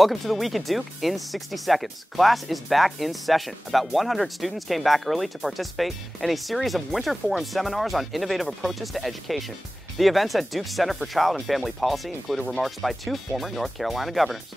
Welcome to the Week at Duke in 60 seconds. Class is back in session. About 100 students came back early to participate in a series of Winter Forum seminars on innovative approaches to education. The events at Duke's Center for Child and Family Policy included remarks by two former North Carolina governors.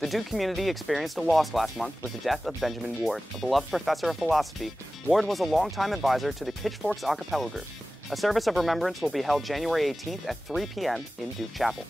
The Duke community experienced a loss last month with the death of Benjamin Ward, a beloved professor of philosophy. Ward was a longtime advisor to the Pitchforks a group. A service of remembrance will be held January 18th at 3 p.m. in Duke Chapel.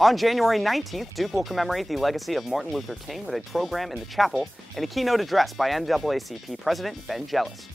On January 19th, Duke will commemorate the legacy of Martin Luther King with a program in the chapel and a keynote address by NAACP President Ben Jealous.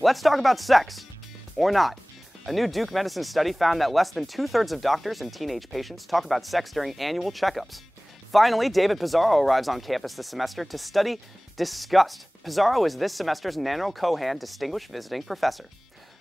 Let's talk about sex, or not. A new Duke medicine study found that less than two thirds of doctors and teenage patients talk about sex during annual checkups. Finally, David Pizarro arrives on campus this semester to study disgust. Pizarro is this semester's Nannerl Keohane Distinguished Visiting Professor.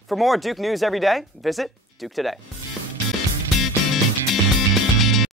For more Duke news every day, visit Duke Today.